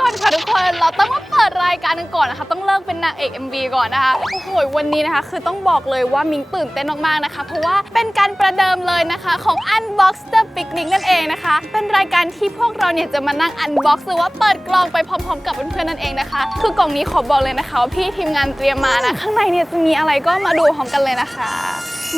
ก่อนค่ะทุกคน เราต้องมาเปิดรายการกันก่อนนะคะ ต้องเลิกเป็นนางเอก MV ก่อนนะคะ โอ้โห วันนี้นะคะ คือต้องบอกเลยว่ามิงตื่นเต้นมากๆนะคะ เพราะว่าเป็นการประเดิมเลยนะคะของ Unbox the Picnic นั่นเองนะคะ เป็นรายการที่พวกเราเนี่ยจะมานั่ง unbox หรือว่าเปิดกล่องไปพร้อมๆ กับเพื่อนๆนั่นเองนะคะ คือกล่องนี้ขอบอกเลยนะคะว่าพี่ทีมงานเตรียมมานะ ข้างในเนี่ยจะมีอะไรก็มาดูพร้อมกันเลยนะคะ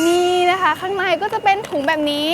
นี่นะคะข้างในก็จะเป็นถุงแบบนี้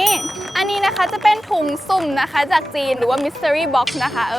อันนี้นะคะจะเป็นถุงสุ่มนะคะจากจีนหรือว่า mystery box นะคะ เอ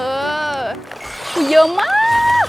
อ เยอะมาก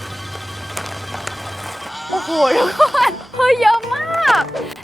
โอ้โหทุกคนเฮ้ยเยอะมาก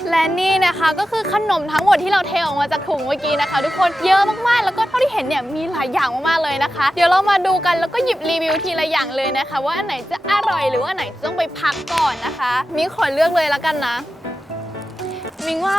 และนี่นะคะก็คือขนมทั้งหมดที่เราเทออกมาจากถุงเมื่อกี้นะคะ ทุกคนเยอะมากๆ แล้วก็เท่าที่เห็นเนี่ยมีหลายอย่างมากๆเลยนะคะ เดี๋ยวเรามาดูกันแล้วก็หยิบรีวิวทีละอย่างเลยนะคะ ว่าอันไหนจะอร่อยหรือว่าอันไหนจะต้องไปพักก่อนนะคะ มีขอเลือกเลยละกันนะ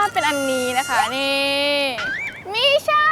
มิงว่าเป็นอันนี้นะคะนี่ไม่ใช่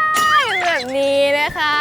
เป็นแบบนี้นะคะ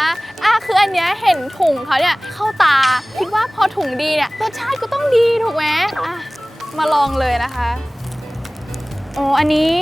อะคืออันเนี้ยเห็นถุงเขาเนี่ยเข้าตาคิดว่าพอถุงดีเนี่ยรสชาติก็ต้องดีถูกไหมอะมาลองเลยนะคะโอ้อันนี้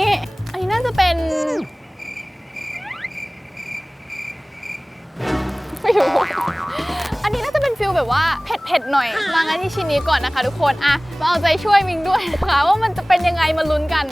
อันนี้น่าจะเป็นไม่รู้อันนี้น่าจะเป็นฟิลแบบว่าเผ็ดๆหน่อยมางั้นที่ชิ้นนี้ก่อนนะคะ ทุกคนอะมาเอาใจช่วยมิงด้วยนะคะว่ามันจะเป็นยังไงมาลุ้นกัน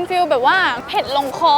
เป็นฟิลแบบว่าเผ็ดลงคอ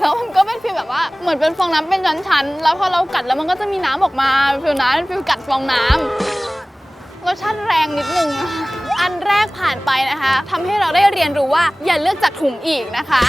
แล้วมันก็เป็นฟิลแบบว่าเหมือนเป็นฟองน้ำเป็นชั้นๆ แล้วพอเรากัดแล้วมันก็จะมีน้ำออกมาฟิลนั้นฟิลกัดฟองน้ำรสชาติแรงนิดนึงอันแรกผ่านไปนะคะทำให้เราได้เรียนรู้ว่าอย่าเลือกจากถุงอีกนะคะ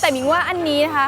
แต่มิงว่าอันนี้นะคะ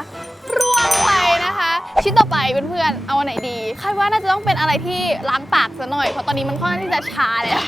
ร่วงไปนะคะ ชิ้นต่อไปเพื่อนๆเอาอันไหนดีคาดว่าน่าจะต้องเป็นอะไรที่ล้างปากซะหน่อยเพราะตอนนี้มันค่อนข้างที่จะชาแล้ว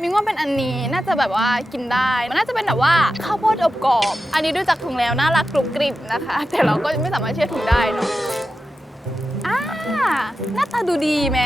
มมิงว่าเป็นอันนี้น่าจะแบบว่ากินได้ มันน่าจะเป็นแบบว่าข้าวโพดอบกรอบ อันนี้ดูจากถุงแล้วน่ารักกรุบกริบนะคะ แต่เราก็ไม่สามารถเชื่อถือได้เนาะอ่าหน้าตาดูดีไหม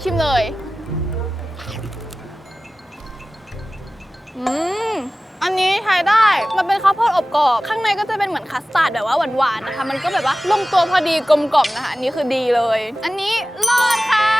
ชิมเลยอืมอันนี้ใช้ได้ มันเป็นข้าวโพดอบกรอบ ข้างในก็จะเป็นเหมือนคัสตาร์ดแบบว่าหวานๆนะคะ มันก็แบบว่าลงตัวพอดีกลมกล่อมนะคะ อันนี้คือดีเลย อันนี้รอดค่ะ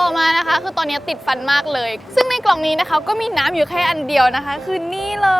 ต่อมานะคะคือตอนนี้ติดฟันมากเลย ซึ่งในกล่องนี้นะคะก็มีน้ำอยู่แค่อันเดียวนะคะ คือนี่เล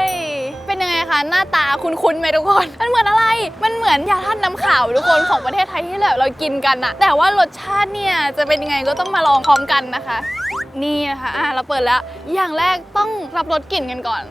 ย เป็นยังไงคะหน้าตาคุ้นๆไหมทุกคน มันเหมือนอะไร มันเหมือนยาท่าตุน้ำขาวทุกคนของประเทศไทยที่แบบเรากินกันอะแต่ว่ารสชาติเนี่ยจะเป็นยังไงก็ต้องมาลองพร้อมกันนะคะ นี่นะคะอะเราเปิดแล้ว อย่างแรกต้องรับรสกลิ่นกันก่อน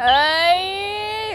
เอ้ย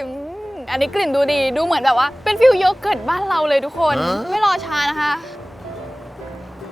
อืมอันนี้กลิ่นดูดี ดูเหมือนแบบว่า เป็นฟิลโยเกิร์ตบ้านเราเลยทุกคนฮะไม่รอช้านะคะ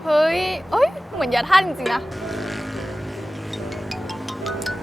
เฮ้ย เอ้ย เหมือนยาท่าตุจริงๆนะ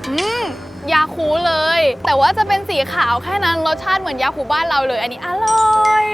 อืม ยาคูเลย แต่ว่าจะเป็นสีขาวแค่นั้น รสชาติเหมือนยาคูบ้านเราเลย อันนี้อร่อย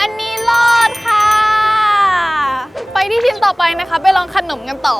อันนี้รอดค่ะ ไปที่ชิ้นต่อไปนะคะ ไปลองขนมกันต่อ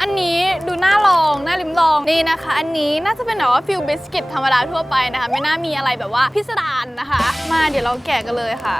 อันนี้ดูน่าลอง น่าลิ้มลอง นี่นะคะ อันนี้น่าจะเป็นแบบว่าฟิลบิสกิตธรรมดาทั่วไปนะคะ ไม่น่ามีอะไรแบบว่าพิสดารนะคะ มาเดี๋ยวเราแกะกันเลยค่ะ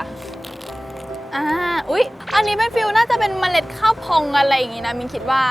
อ่าอุ๊ย อันนี้เป็นฟิลน่าจะเป็นเมล็ดข้าวพองอะไรอย่างงี้นะมินคิดว่า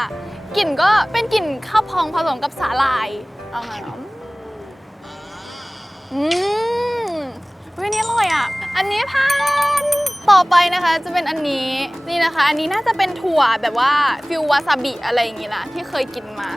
กลิ่นก็เป็นกลิ่นข้าวพองผสมกับสาหร่ายเอาไงเนาะอืมเฮ้ยนี่อร่อยอะ อันนี้ผ่านต่อไปนะคะจะเป็นอันนี้นี่นะคะ อันนี้น่าจะเป็นถั่วแบบว่าฟิลวาซาบิอะไรอย่างงี้นะที่เคยกินมา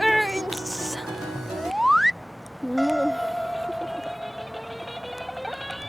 เอ้ยอืม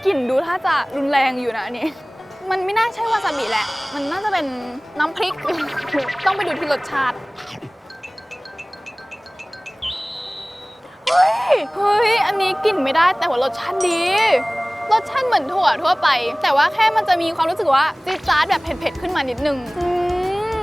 กลิ่นดูถ้าจะรุนแรงอยู่นะอันนี้ มันไม่น่าใช่วาซาบิแหละ มันน่าจะเป็นน้ำพริก ต้องไปดูที่รสชาติ เฮ้ย เฮ้ย อันนี้กลิ่นไม่ได้แต่ว่ารสชาติดี รสชาติเหมือนถั่วทั่วไป แต่ว่าแค่มันจะมีความรู้สึกว่าจี๊ดจ๊าดแบบเผ็ดๆ ขึ้นมานิดนึง อืม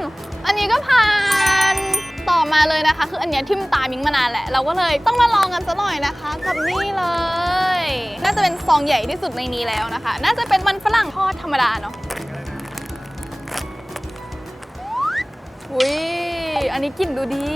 อันนี้ก็ผ่าน อมาเลยนะคะ คืออันเนี้ยทิมตามิงมานานแหละ เราก็เลยต้องมาลองกันซะหน่อยนะคะ กับนี่เลย น่าจะเป็นซองใหญ่ที่สุดในนี้แล้วนะคะ น่าจะเป็นมันฝรั่งทอดธรรมดาเนาะอุ้ยอันนี้กลิ่นดูดี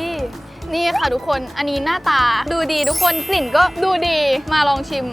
นี่ค่ะทุกคน อันนี้หน้าตาดูดีทุกคนกลิ่นก็ดูดีมาลองชิม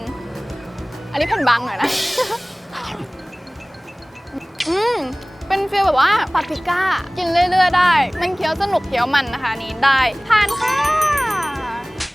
อันนี้แผ่นบางหน่อยนะ อืม เป็นฟีลแบบว่าปาปริก้า กินเรื่อย ๆ ได้ มันเคี้ยวสนุกเคี้ยวมันนะคะนี้ได้ทานค่ะ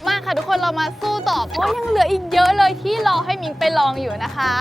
มาค่ะทุกคนเรามาสู้ต่อเพราะยังเหลืออีกเยอะเลยที่รอให้มิงไปลองอยู่นะคะ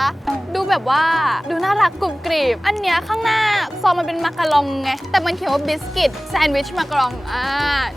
ดูแบบว่าดูน่ารักกรุบกริบอันเนี้ยข้างหน้าซองมันเป็นมาการองไง แต่มันเขียนว่าบิสกิตแซนด์วิชมาการองอ่า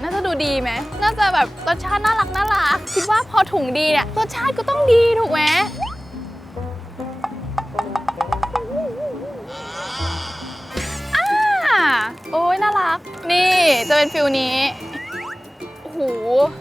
น่าจะดูดีไหมน่าจะแบบรสชาติน่ารักน่ารักคิดว่าพอถุงดีเนี่ยรสชาติก็ต้องดีถูกไหม โอ้ยน่ารัก นี่จะเป็นฟิลนี้ โอ้โห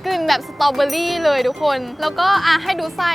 กลิ่นแบบสตรอเบอรี่เลยทุกคน แล้วก็อะให้ดูไส้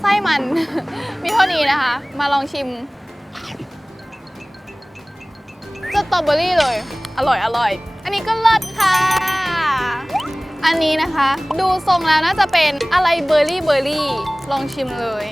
ไส้มัน มีเท่านี้นะคะ มาลองชิมสตรอเบอรี่เลย อร่อยอร่อย อันนี้ก็เลิศค่ะ อันนี้นะคะ ดูทรงแล้วน่าจะเป็นอะไรเบอร์รี่เบอร์รี่ ลองชิมเลย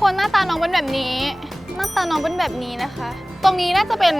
คนหน้าตาน้องเป็นแบบนี้ หน้าตาน้องเป็นแบบนี้นะคะ ตรงนี้น่าจะเป็น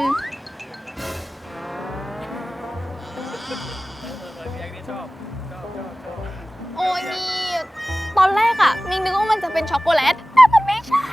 มิงนึกว่ามันจะเป็นช็อกโกแลตแต่มันไม่ใช่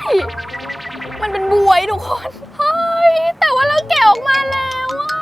มันเป็นบวยทุกคนเฮ้ยแต่ว่าเราแกะออกมาแล้วอะ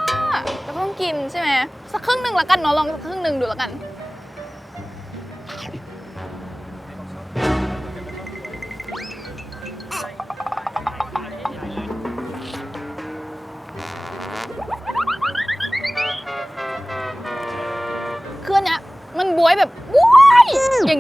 เราต้องกินใช่ไหมสักครึ่งหนึ่งละกันเนาะลองสักครึ่งหนึ่งดูละกัน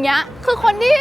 อย่างเงี้ยคือคนที่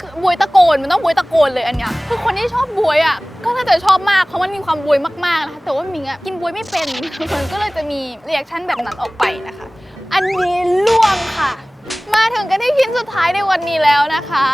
คือบวยตะโกนมันต้องบวยตะโกนเลยอันเนี้ยคือคนที่ชอบบวยอะก็น่าจะชอบมากเพราะมันมีความบวยมากๆนะคะแต่ว่ามิงอะกินบวยไม่เป็น มันก็เลยจะมีเรีแอคชั่นแบบนั้นออกไปนะคะ อันนี้ล่วงค่ะ มาถึงกันที่ชิ้นสุดท้ายในวันนี้แล้วนะคะ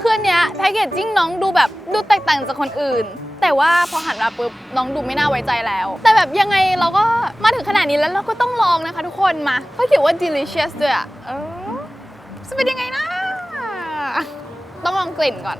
คืออนเนี้ยแพคเกจจิ้งน้องดูแบบดูแตกต่างจากคนอื่นแต่ว่าพอหันมาปุ๊บน้องดูไม่น่าไว้ใจแล้ว แต่แบบยังไงเราก็มาถึงขนาดนี้แล้วเราก็ต้องลองนะคะทุกคนมาเขาเขียนว่า delicious ด้วยอะ จะเป็นยังไงนะ ต้องลองกลิ่นก่อน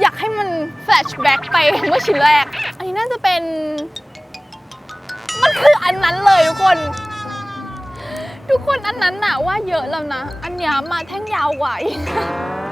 อยากให้มันแฟลชแบ็กไปเมื่อชิ้นแรก อันนี้น่าจะเป็น มันคืออันนั้นเลยทุกคน ทุกคนอันนั้นน่ะว่าเยอะแล้วนะ อันนี้มาแท่งยาวกว่าอีก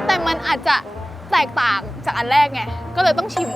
แต่มันอาจจะแตกต่างจากอันแรกไง ก็เลยต้องชิม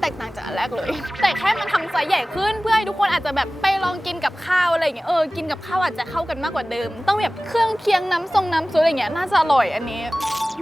แตกต่างจากอันแรกเลย แต่แค่มันทำไซส์ใหญ่ขึ้นเพื่อให้ทุกคนอาจจะแบบไปลองกินกับข้าวอะไรอย่างเงี้ยเออกินกับข้าวอาจจะเข้ากันมากกว่าเดิม ต้องแบบเครื่องเคียงน้ำทรงน้ำซุปอะไรเงี้ยน่าจะอร่อยอันนี้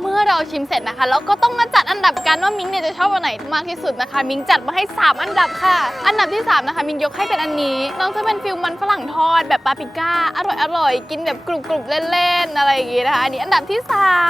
เมื่อเราชิมเสร็จนะคะแล้วก็ต้องมาจัดอันดับกันว่ามิ้งเนี่ยจะชอบอันไหนมากที่สุดนะคะ มิ้งจัดมาให้ 3 อันดับค่ะ อันดับที่ 3 นะคะ มิ้งยกให้เป็นอันนี้น้องจะเป็นฟิลมันฝรั่งทอดแบบปาปริก้า อร่อยอร่อยกินแบบกรุบๆเล่นๆอะไรอย่างงี้นะคะ อันนี้อันดับที่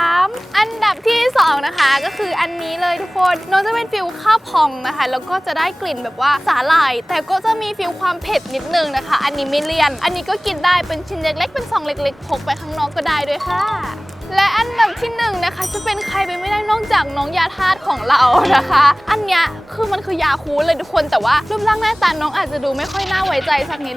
3 อันดับที่ 2 นะคะ ก็คืออันนี้เลยทุกคนน้องจะเป็นฟิลข้าวพองนะคะ แล้วก็จะได้กลิ่นแบบว่าสาหร่าย แต่ก็จะมีฟิลความเผ็ดนิดนึงนะคะ อันนี้ไม่เลี่ยน อันนี้ก็กินได้เป็นชิ้นเล็กๆเป็นซองเล็กๆพกไปข้างนอกก็ได้ด้วยค่ะ และอันดับที่หนึ่งนะคะจะเป็นใครไปไม่ได้นอกจากน้องยาธาตุของเรานะคะ อันเนี้ยคือมันคือยาคูลเลยทุกคนแต่ว่ารูปร่างหน้าตาน้องอาจจะดูไม่ค่อยน่าไว้ใจสักนิด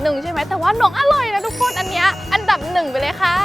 นึงใช่ไหมแต่ว่าน้องอร่อยนะทุกคนอันเนี้ยอันดับหนึ่งไปเลยค่ะ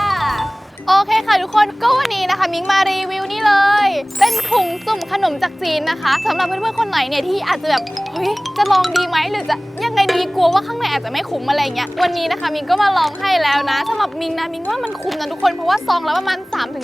โอเคค่ะทุกคนก็วันนี้นะคะมิงมารีวิวนี่เลย เป็นถุงสุ่มขนมจากจีนนะคะสำหรับเพื่อนๆคนไหนเนี่ยที่อาจจะแบบเฮ้ยจะลองดีไหมหรือจะยังไงดีกลัวว่าข้างในอาจจะไม่คุ้มอะไรเงี้ยวันนี้นะคะมิงก็มาลองให้แล้วนะสำหรับมิงนะมิงว่ามันคุ้มนะทุกคนเพราะว่าซองแล้วประมาณ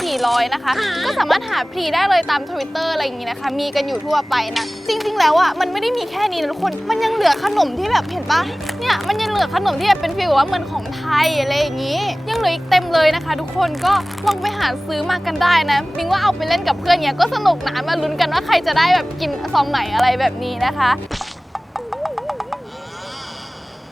3-400นะคะก็สามารถหาพรีได้เลยตามทวิตเตอร์อะไรอย่างงี้นะคะ มีกันอยู่ทั่วไปนะจริง ๆ แล้วอะมันไม่ได้มีแค่นี้นะทุกคนมันยังเหลือขนมที่แบบเห็นปะเนี่ยมันยังเหลือขนมที่แบบเป็นฟีลว่าเหมือนของไทยอะไรอย่างงี้ ยังเหลืออีกเต็มเลยนะคะ ทุกคนก็ลองไปหาซื้อมากันได้นะมิงว่าเอาไปเล่นกับเพื่อนเนี่ยก็สนุกนะมาลุ้นกันว่าใครจะได้แบบกินซองไหนอะไรแบบนี้นะคะ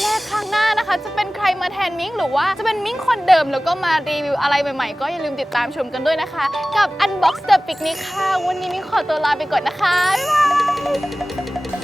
และครั้งหน้านะคะจะเป็นใครมาแทนมิ้งหรือว่าจะเป็นมิ้งคนเดิมแล้วก็มารีวิวอะไรใหม่ๆ ก็อย่าลืมติดตามชมกันด้วยนะคะ กับ Unbox the Picnic ค่ะ วันนี้มิ้งขอตัวลาไปก่อนนะคะ บ๊ายบาย